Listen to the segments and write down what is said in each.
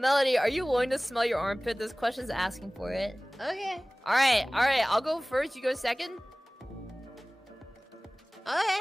Melody, are you willing to smell your armpit? This question's asking for it. Okay. All right, all right. I'll go first. You go second. Okay.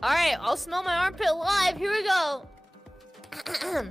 All right, I'll smell my armpit live. Here we go.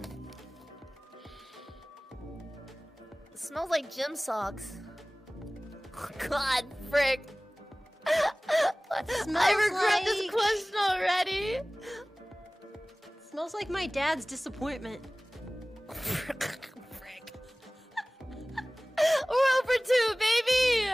smells like gym socks. God, frick. I regret this question already. Smells like my dad's disappointment. Frick. We're over two, baby.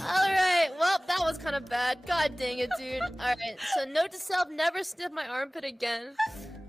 All right. Well, that was kind of bad. God dang it, dude. All right. So note to self: never sniff my armpit again.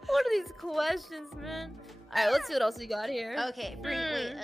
what are these questions, man? All right. Let's see what else we got here. Okay, bring wait. Hmm.